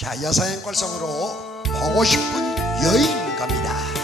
자 여사행골성으로 보고 싶은 여인 갑니다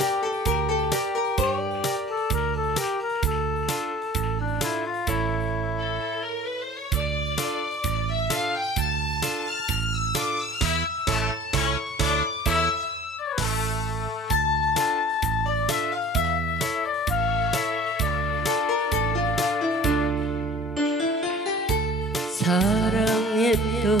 사랑했던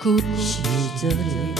그 시절이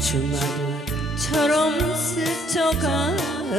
주말처럼 스쳐가면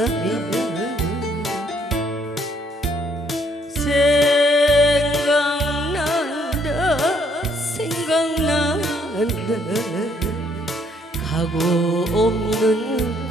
생각난다 생각난다. 가고 없는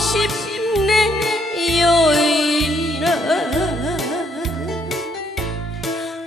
싶네 여인아.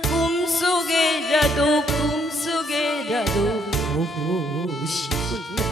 꿈속에라도 꿈속에라도 보고 싶구나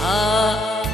아, 아,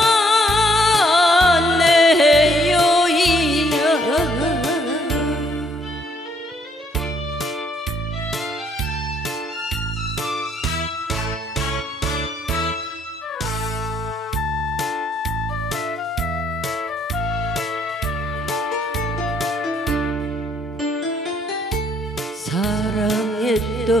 했던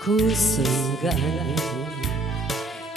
그 순간에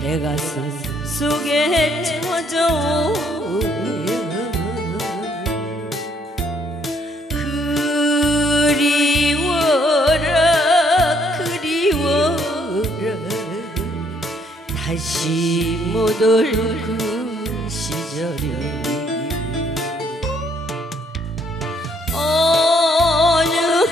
내 가슴 속에 터져오며 그리워라 그리워라 다시 못 올 그 시절이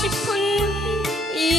싶은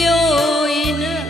여인아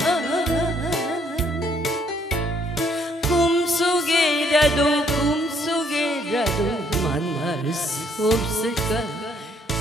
꿈속에라도 꿈속에라도 만날 수 없을까?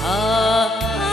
아, 아,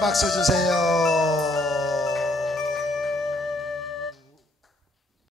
박수 주세요.